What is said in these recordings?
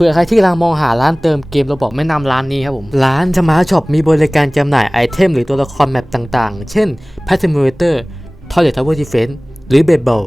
เผื่อใครที่กำลังมองหาร้านเติมเกมเราบอกแนะนำร้านนี้ครับผม ร้านสมาร์ทช็อปมีบริการจำหน่ายไอเทมหรือตัวละครแมปต่างๆ เช่น p a t Simulator Toilet Tower Defense หรือ b a b l e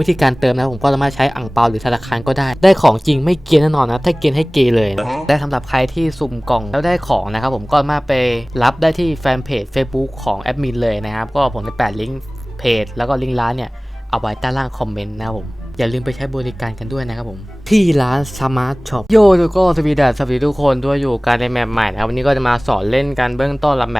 วิธีการเติมนะผมก็สามารถใช้อ่งเปาหรือธนาคารก็ได้ ได้ของจริงไม่เกียนแน่นอนนะถ้าเกียนให้เกยเลยได้สำหรับใครที่สุ่มกล่องแล้วได้ของนะครับผมก็สามารถไปรับได้ที่แฟนเพจ Facebook ของแอดมินเลยนะครับก็ผมได้แปะลิงก์เพจแล้วก็ลิงก์ร้านเนี่ยเอาไว้ใต้ล่างคอมเมนต์นะครับผมอย่าลืมไปใช้บริการกันด้วยนะครับผมที่ร้านสมาร์ทช็อปโยทุกคนสวีดัสสวัสดีทุกคนด้วยอยู่กันในแมปใหม่นะครับวันนี้ก็จะมาสอนเล่นกันเบื้องต้นละแม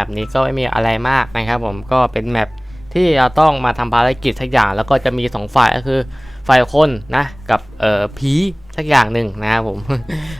ปนี้ก็ไม่มีอะไรมากนะครับผมก็เป็นแมปที่เราต้องมาทำภารกิจสักอย่าง แล้วก็จะมีสองฝ่ายก็คือฝ่ายคนนะกับเอ่อผีสักอย่างหนึ่งนะครับผม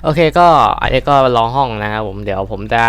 โอเคก็อันนี้ก็ลองห้องนะครับผมเดี๋ยวผมจะ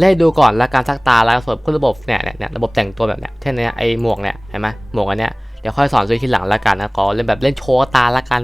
เล่นดูก่อนและการซักตาแล้วส่วนระบบเนี่ยเนี่ยเนี่ยระบบแต่งตัวแบบเนี้ยเช่นเนี้ยไอหมวกเนี่ยเห็นไหมหมวกอันเนี้ย เดี๋ยวค่อยสอนซื้อทีหลังล้วกันนะก็เล่นแบบเล่นโชว์ตาละกัน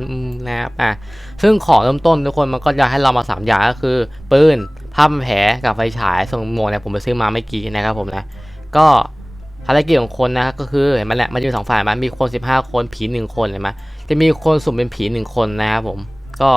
นะครับอะซึ่งของเริ่มต้นทุกคนมันก็จะให้เรามา3อย่างก็คือปืนผ้าพันแผลกับไฟฉายส่วนหมวกเนี่ยผมไปซื้อมาไม่กี้นะครับผมนะก็ภารกิจของคนนะครับก็คือเห็นไหมแหละมันจะมีสองฝ่ายมันมีคน 15 คนผีหนึ่งคนเห็นไหมจะมีคนสุ่มเป็นผีหนึ่งคนนะครับผมก็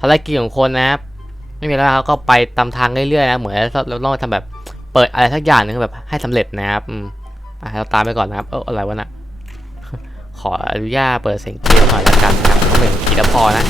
ภารกิจของคนนะครับไม่มีแล้วครับก็ไปตามทางเรื่อยๆนะเหมือนเราต้องทำแบบเปิดอะไรสักอย่างหนึ่งแบบให้สำเร็จนะครับอืมอะเราตามไปก่อนนะครับเอออะไรวะน่ะ ขออนุญาตเปิดเสียงเกมหน่อยละกันครับหนึ่งขีดพอนะ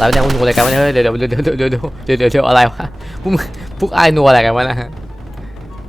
แล้วเนี่ยคุณดูอะไรกันวะเนี่ยเดี๋ยวเดี๋ยวเดี๋ยวเดี๋ยวเดี๋ยวเดี๋ยวเดี๋ยอะไรวะพวกพวกไอ้นัวอะไรกันวะนะฮะ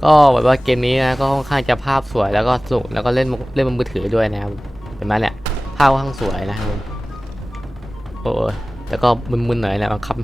ก็แบบว่าเกมนี้นะก็ค่อนข้างจะภาพสวยแล้วก็สูงแล้วก็เล่นเล่นบนมือถือด้วยนะครับเห็นไหมเนี่ยภาพค่อนข้างสวยนะครับโอ้ยแต่ก็มึนๆหน่อยนะครับ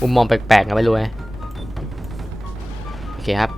มุมมองแปลกๆกันไม่รู้นะโอเคครับ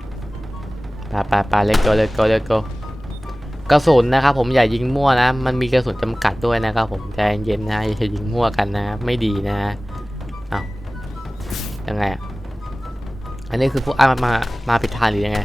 ปาปาปาเล็กโกเล็กโกเล็กโก กระสุนนะครับผมอย่ายิงมั่วนะ มันมีกระสุนจำกัดด้วยนะครับผมใจเย็นนะอย่ายิงมั่วกันนะ ไม่ดีนะเอายังไงอะอันนี้คือพวกอามามามาผิดทางหรือยังไง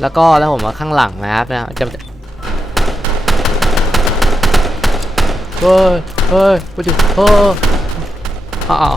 แล้วก็แล้วผมมาข้างหลังนะครับนะจะเฮ้ยเฮ้ยกูจะเฮ้ยอ้าว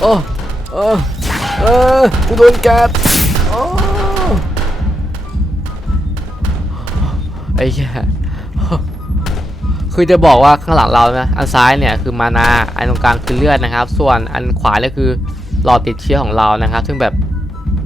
โอ้โอ้เออกูโดนแกด อ้ไอ้เหี้ยคือจะบอกว่าข้างหลังเรานะอันซ้ายเนี่ยคือมานาอันตรงกลางคือเลือดนะครับ ส่วนอันขวาเนี่ยคือหลอดติดเชื้อของเรานะครับ ซึ่งแบบ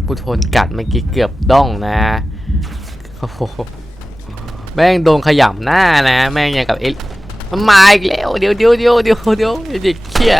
กูทนกัดเมื่อกี้เกือบด้องนะโอ้โหแม่งโดนขยำหน้านะ แม่งอย่างกับเอมันมาอีกแล้วเดี๋ยวเดี๋ยวเดี๋ยวเดี๋ยวเดี๋ยวไอ้เด็กเขี้ย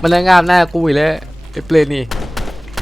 มันงามหน้ากูอีกแล้วไอ้เปลนนี่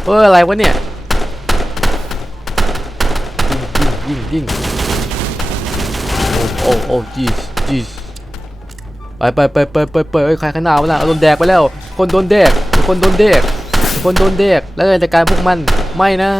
เฮ้ยอะไรวะเนี่ยยิงยิงยิงยิงโอ้โอ้จีสจีสไปไปไปไปไปไปใครข้างหน้าวะน่ะโดนแดกไปแล้ว คนโดนแดก คนโดนแดก คนโดนแดก แล้วจัดการพวกมัน ไม่นะ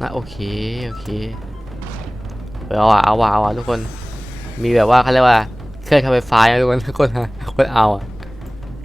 นะโอเคโอเคเอาอะเอาอะเอาอะทุกคน มีแบบว่าเขาเรียกว่าเครื่องทำไฟฟ้าทุกคนทุกคนฮะคนเอาอะ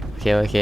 โอเคโอเค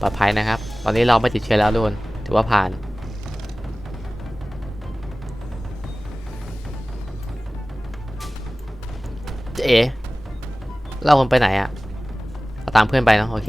ปลอดภัยนะครับ ตอนนี้เราไม่ติดเชื้อแล้วทุกคนถือว่าผ่าน เอ๋เล่าคนไปไหนอะเอาตามเพื่อนไปเนอะโอเค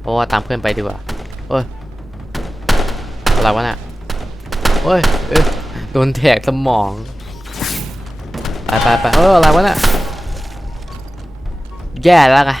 เพราะว่าตามเพื่อนไปดีกว่าเอ้ยอะไรวะน่ะเอ้ยเอ้ยโดนแทกสมองไปไปไปเอออะไรวะน่ะแย่แล้วไง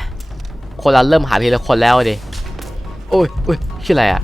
คนเราเริ่มหาทีละคนแล้วดิโอ้ยโอ้ยชื่ออะไรอะ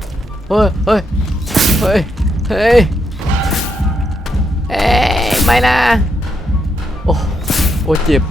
เฮ้ยเฮ้ยเฮ้ยเฮ้ยเอ้ยไม่นะโอ้โอ้เจ็บ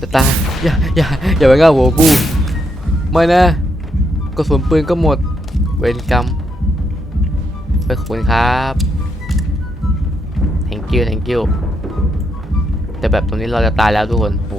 จะตายอย่าอย่าอย่าไปง่าหัวกูไม่นะกระสุนปืนก็หมด เวรกรรมไปขอบคุณครับ thank you thank you แต่แบบตรงนี้เราจะตายแล้วทุกคนโห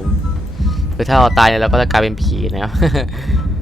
คือถ้าเราตายเนี่ยเราก็จะกลายเป็นผีนะครับ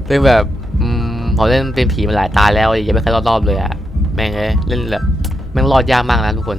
ซึ่งแบบอืมผมเล่นเป็นผีมาหลายตายแล้วยังไม่เคยรอดรอบเลยอะแม่งเลยเล่นแบบแม่งรอดยากมากนะทุกคน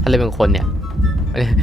ถ้าเล่นเป็นคนเนี่ย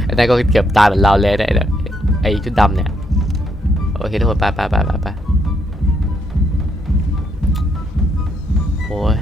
อันนั้นก็เกือบตายเหมือนเราเลยได้เนี่ย ไอ้ชุดดำเนี่ย โอเคทุกคนไปไปไปไปไปโอ้ย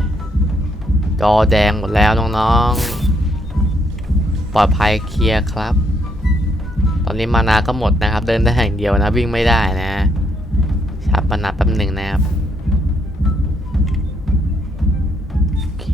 จอแดงหมดแล้วน้องๆ ปลอดภัยเคลียร์ครับ ตอนนี้มานาก็หมดนะครับ เดินได้อย่างเดียวนะ วิ่งไม่ได้นะชาร์จมานาแป๊บหนึ่งนะครับโอเค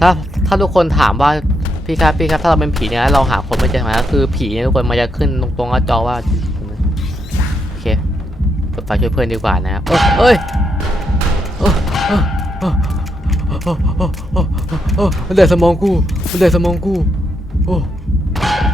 ถ้าถ้าทุกคนถามว่า พี่ครับพี่ครับถ้าเราเป็นผีเนี่ยเราหาคนไม่เจอไหมก็คือผีเนี่ยทุกคนมันจะขึ้นตรงๆหน้าจอว่าโอเคเปิดไฟช่วยเพื่อนดีกว่านะครับเอ้ยมันเดือดสมองกูมันเดือดสมองกูโอ้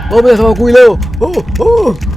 โอ้มันเดือดสมองกูเร็วโอ้โอ้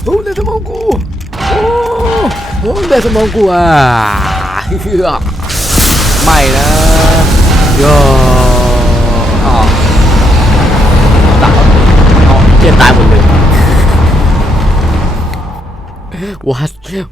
โอ้มันเดือดสมองกูโอ้โอ้มันเดือดสมองกูอะไม่นะยอ อ๋อเกียตายหมดเลยวัด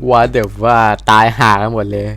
วัดเดี๋ยวว่าตายห่ากันหมดเลย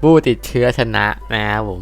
ผู้ติดเชื้อชนะนะครับผม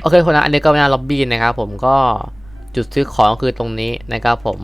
โอเคคนนะอันนี้ก็เป็นล็อบบี้นะครับผมก็จุดซื้อของคือตรงนี้นะครับผม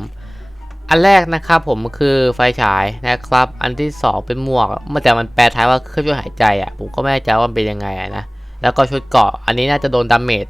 อันแรกนะครับผมคือไฟฉายนะครับ อันที่สองเป็นหมวกมันแต่มันแปลท้ายว่าเครื่องช่วยหายใจอะ ผมก็ไม่แน่ใจว่ามันเป็นยังไงะนะแล้วก็ชุดเกาะอันนี้น่าจะโดนดาเมจ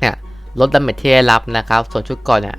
เนี่ยลดดาเมจที่ได้รับนะครับ ส่วนชุดเกาะเนี่ย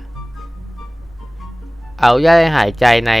เอาย่าให้หายใจใน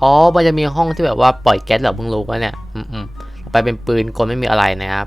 อ๋อมันจะมีห้องที่แบบว่าปล่อยแก๊สเหรอเพิ่งรู้ว่าเนี่ย อืมอืมไปเป็นปืนกลไม่มีอะไรนะครับ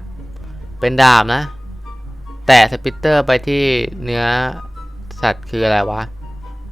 เป็นดาบนะ แต่สปิตเตอร์ไปที่เนื้อสัตว์คืออะไรวะ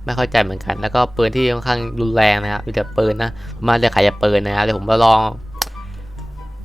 ไม่เข้าใจเหมือนกัน แล้วก็ปืนที่ค่อนข้างรุนแรงนะครับมีแต่ปืนนะมาจะขายจะปืนนะครับเดี๋ยวผมมาลอง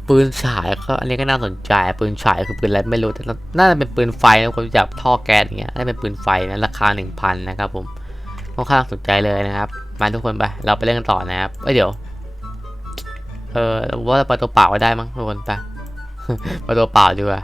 ปืนฉายก็อันนี้ก็น่าสนใจ ปืนฉายคือปืนอะไรไม่รู้แต่น่าจะเป็นปืนไฟนะคนจับท่อแก๊สอย่างเงี้ยน่าจะเป็นปืนไฟนะราคาหนึ่งพันนะครับผม ค่อนข้างสนใจเลยนะครับ มาทุกคนไป เราไปเล่นกันต่อนะครับเอ้ยเดี๋ยว เออว่าเราไปตัวเปล่าก็ได้มั้งทุกคนไปไปตัวเปล่าดีกว่า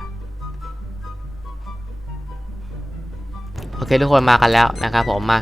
โอเคทุกคนมากันแล้วนะครับ ผมมา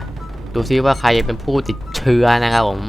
ดูซิว่าใครเป็นผู้ติดเชื้อนะครับผม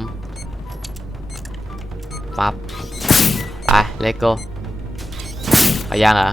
ปั๊บไปเลโก้ไปยังเหรอ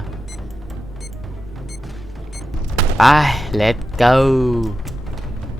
ไป let's go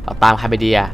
เราตามใครไปดีอะ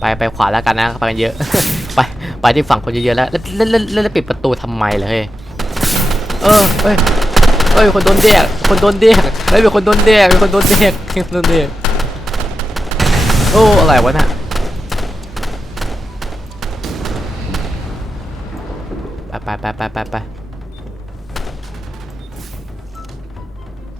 ไปไปขวาแล้วกันนะไปกันเยอะ ไปไปที่ฝั่งคนเยอะๆแล้วแล้วแล้วแล้วแล้วปิดประตูทำไมล่ะเฮ้ยเออเฮ้ยเฮ้ยคนโดนเด็กคนโดนเด็กเฮ้ยมีคนโดนเด็กมีคนโดนเด็กโดนเด็กโอ้อะไรวะน่ะไปไปไปไปไปไป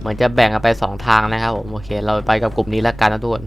เหมือนจะแบ่งกันไปสองทางนะครับผมโอเค เราไปกับกลุ่มนี้แล้วกันนะทุกคน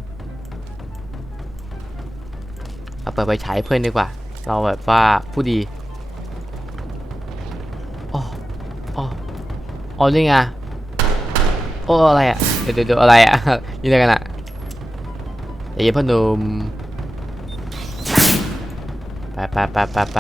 เปิดไปฉายเพื่อนดีกว่า เราแบบว่าผู้ดีอ๋ออ๋ออ๋อนี่ไงโอ้อะไรอะ เดี๋ยวเดี๋ยวอะไรอะนี่อะไรกันอะเดี๋ยวพอหนุ่มไปไปไปไปไป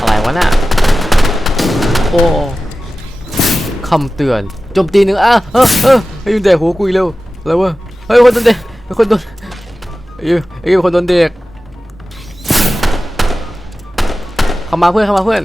อะไรวะน่ะ โอ้คำเตือน จมตีหนึ่งอะเออเออไอ้ยมันแดกหัวกุยเร็วแล้ววะเฮ้ยคนโดนเด็กคนโดนไอ้ยไอ้ยคนโดนเด็กเข้ามาเพื่อนเข้ามาเพื่อน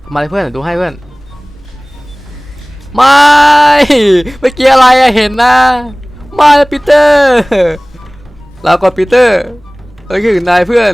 เข้ามาเลยเพื่อนดูให้เพื่อนไม่เมื่อกี้อะไรอะเห็นนะม่ปีเตอร์ลาก่อนปีเตอร์เอ้ยคือนายเพื่อน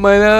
ไม่นะ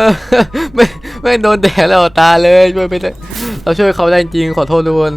ไม่ไม่โดนแดดแล้วตาเลยช่วยไปเลยเราช่วยเขาได้จริงขอโทษทุกคน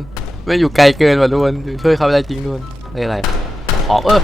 ไม่อยู่ไกลเกินว่ะทุกคนช่วยเขาได้จริงทุกคนอะไรอะไรออกเออ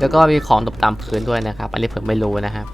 แล้วก็มีของตกตามพื้นด้วยนะครับ อันนี้ผมไม่รู้นะครับ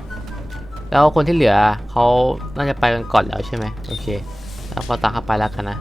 แล้วคนที่เหลือเขาน่าจะไปกันก่อนแล้วใช่ไหมโอเค แล้วก็ตามเข้าไปแล้วกันนะ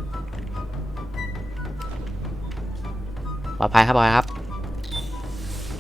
ปลอดภัยครับปลอดภัยครับ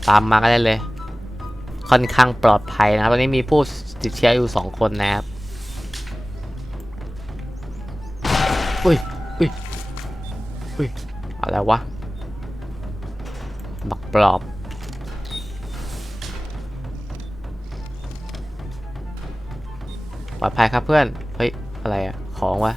ตามมาก็ได้เลย ค่อนข้างปลอดภัยนะครับตอนนี้มีผู้ติดเชื้ออยู่สองคนนะครับอุ้ยอุ้ยอุ้ยอะไรวะบักปลอบปลอดภัยครับเพื่อน เฮ้ย อะไรอะของวะ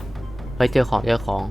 เฮ้ย เจอของ เจอของ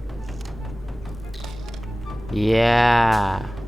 เย้ท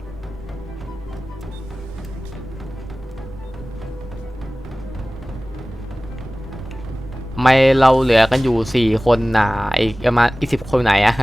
ไมเราเหลือกันอยู่สี่คนนะอีกประมาณอีกสิบคนไหนอะ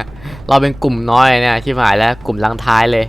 เราเป็นกลุ่มน้อยเนี่ยที่หมายแล้วกลุ่มลังท้ายเลย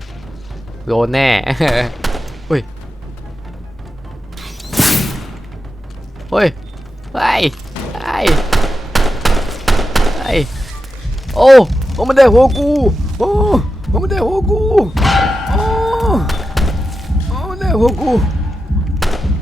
โดนแน่อุ้ยเฮ้ยไปไปไปโอ้โอ้มันได้หัวกูโอ้โอ้มันได้หัวกูโอ้โอ้มันได้หัวกู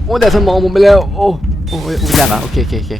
โอ้ได้สมองผมไปแล้วโอ้โอ้ยโอ้ยยังอะโอเคโอเคโอเค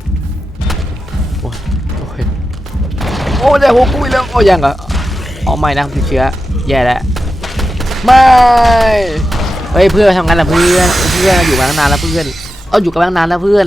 โอ้ยโอ้ได้หัวกุ้ยแล้วโอ้ยังเหรอเอาไม่นะผมติดเชื้อแย่แล้วไม่เฮ้ยเพื่อนทำงานละเพื่อนเพื่อนอยู่มาตั้งนานแล้วเพื่อนเอาอยู่กันมาตั้งนานแล้วเพื่อน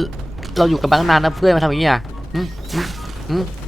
เราอยู่กันมาตั้งนานแล้วเพื่อนมาทำอย่างนี้อะ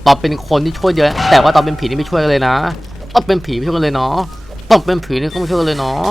ตอนเป็นคนที่ช่วยเยอะ แต่ว่าตอนเป็นผีนี่ไม่ช่วยกันเลยนะตอนเป็นผีไม่ช่วยกันเลยเนาะตอนเป็นผีนี่ก็ไม่ช่วยกันเลยเนาะ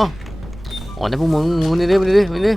อ๋อเนี่ยพวกมึงมึงนี่ดิมึงนี่ดิมึงนี่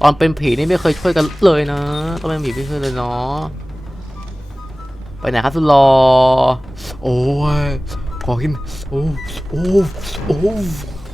ตอนเป็นผีนี่ไม่เคยช่วยกันเลยนะตอนเป็นผีไม่ช่วยเลยเนาะ ไหนครับสุดรอโอ้ยขอขึ้นโอ้โอ้โอ้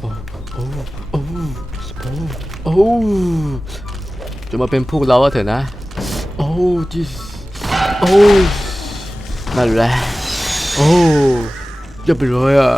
โอ้โอ้โอ้จะมาเป็นพวกเราเถอะนะ โอ้จิโอ้นั่นแหละโอ้จะไปเลยอะ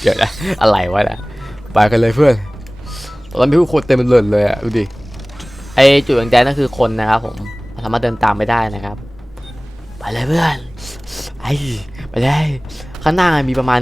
เดี๋ยวนะอะไรวะนะไปกันเลยเพื่อน ตอนนี้นมีผู้คนเต็มเลยเลยอะดูดิ ไอจุดแดงๆนั่นคือคนนะครับผมสามารถเดินตามไปได้นะครับ ไปเลยเพื่อนไอไปเลยข้างหน้ามีประมาณ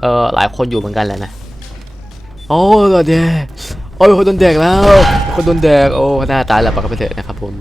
เอ่อหลายคนอยู่เหมือนกันแหละนะโอ้ยเดี๋ยวโอ้ยคนโดนแดกแล้ว คนโดนแดกโอ้หน้าตายแล้วปากกันไปเถอะนะครับผม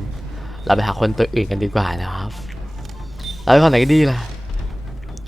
เราไปหาคนตัวอื่นกันดีกว่านะครับเราไปฝั่งไหนกันดีล่ะ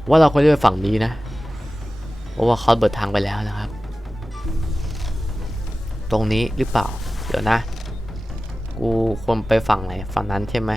ว่าเราควรจะไปฝั่งนี้นะเพราะว่าเขาเปิดทางไปแล้วนะครับ ตรงนี้หรือเปล่า เดี๋ยวนะ กูควรไปฝั่งไหนฝั่งนั้นใช่ไหม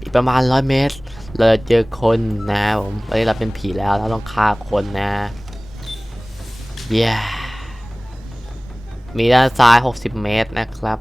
อีกประมาณร้อยเมตร เราจะเจอคนนะผมตอนนี้เราเป็นผีแล้วเราต้องฆ่าคนนะเย้มีด้านซ้าย 60 เมตรนะครับ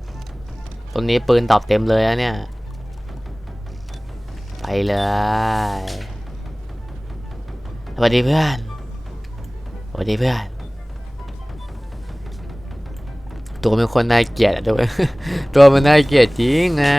ตรงนี้ปืนตอบเต็มเลยนะเนี่ย ไปเลยสวัสดีเพื่อนสวัสดีเพื่อน ตัวเป็นคนน่าเกลียดอะตัวตัวมันน่าเกลียดจริงนะ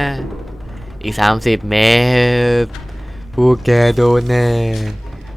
อีก 30 เมตรพวกแกโดนแน่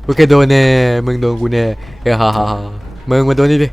พวกแกโดนแน่ มึงโดนกูแน่เฮ้ยฮ่าฮ่าฮ่ามึงมาโดนนี่ดิ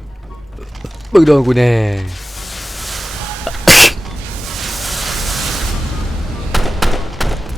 มึงโดนกูแน่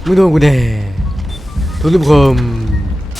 มึงโดนกูแน่ทุกคน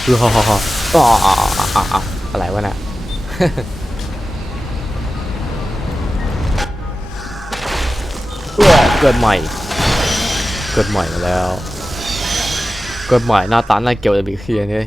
คือฮ่าฮ่าฮ่าอ๋ออะไรวะน่ะ เกิดใหม่ เกิดใหม่มาแล้ว เกิดใหม่หน้าตาหน้าเกี่ยวกับบีเคียนี่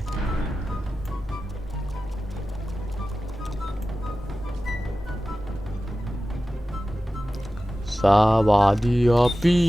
สวัสดีครับพี่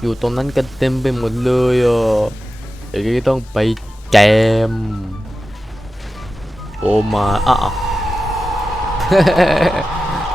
อยู่ตรงนั้นกันเต็มไปหมดเลยอะเดี๋ยวต้องไปแจม โอมาอ้าว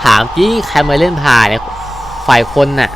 ถามจริงใครมาเล่นผ่านเนี่ยฝ่ายคนน่ะ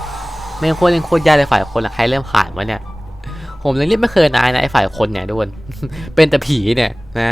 ไม่โคตรเล่นโคตรยากเลยฝ่ายคนอะใครเริ่มผ่านวะเนี่ย ผมเลยเล่นไม่เคยนายนะไอ้ฝ่ายคนเนี่ยทุกคนเป็นแต่ผีเนี่ยนะ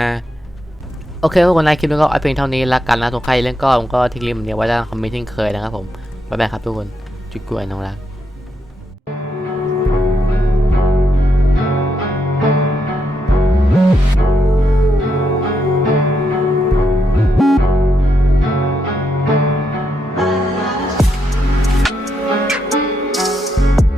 โอเคทุกคนนะคลิปนี้ก็เอาเพียงเท่านี้ละกันนะทุกใครเล่นก็ผมก็ทิ้งลิงก์เนี่ยไว้ด้านคอมเมนต์ที่เคยนะครับผมบ๊ายบายครับทุกคนจุดกล้วยน้องรัก